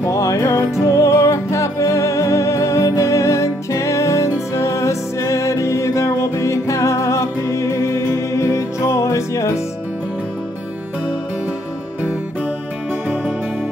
choir tour happen in Kansas City, there will be happy joys, yes.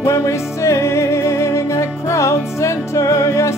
When we sing at Crown Center, yes.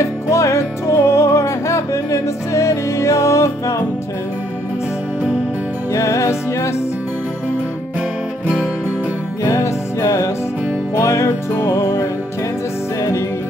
If choir tour happened in the city of fountains, yes. Yes, choir tour in Kansas City.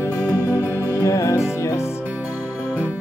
Yes, yes,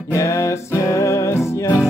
yes, yes, yes.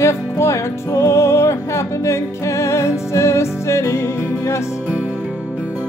If choir tour happened in Kansas City, yes,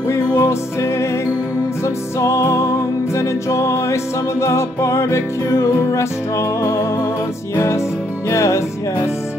we will sing some songs and enjoy some of the barbecue restaurants. Yes, yes, yes.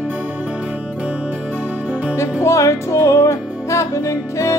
If choir tour happened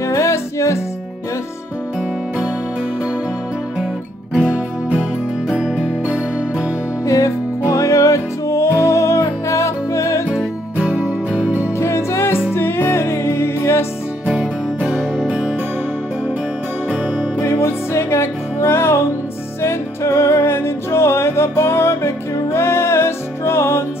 sing at Crown Center and enjoy the barbecue restaurants.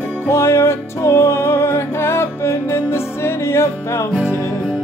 The choir tour happened in the city of fountains.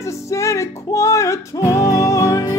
Kansas City Choir Tour.